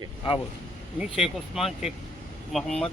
हा मी शेख उस्मान शेख मोहम्मद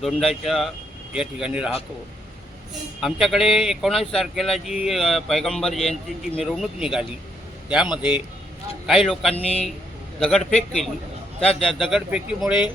दोंडाच्या या ठिकाणी राहतो. आमच्याकडे एकोणावीस तारखेला जी पैगंबर जयंतीची मिरवणूक निघाली त्यामध्ये काही लोकांनी दगडफेक केली. त्या द दगडफेकीमुळे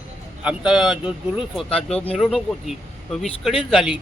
आमचा जो जुलूस होता जो मिरवणूक होती तो विस्कळीत झाली.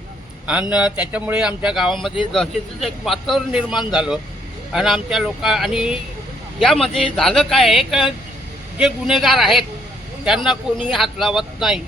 आणि त्याच्यामुळे आमच्या गावामध्ये दहशतीचं एक वातावरण निर्माण झालं. आणि आमच्या लोका आणि यामध्ये झालं काय आहे का जे गुन्हेगार आहेत त्यांना कोणी हात लावत नाही.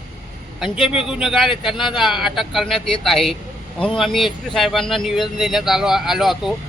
आणि जे बी गुन्हेगार आहेत त्यांना अटक करण्यात येत आहे. म्हणून आम्ही एस पी साहेबांना निवेदन देण्यात आलो आलो होतो.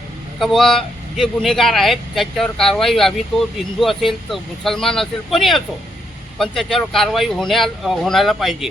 का बुवा जे गुन्हेगार आहेत त्यांच्यावर कारवाई व्हावी तो हिंदू असेल तर मुसलमान असेल कोणी असो पण त्याच्यावर कारवाई होण्या होण्याला पाहिजे.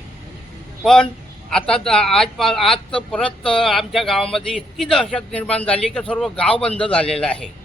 पण आता द- आज पा आज तर परत आमच्या गावामध्ये इतकी दहशत निर्माण झाली की सर्व गाव बंद झालेलं आहे.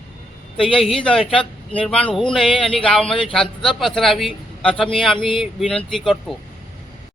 तर या- ही दहशत निर्माण होऊ नये आणि गावामध्ये शांतता पसरावी असं मी आम्ही विनंती करतो.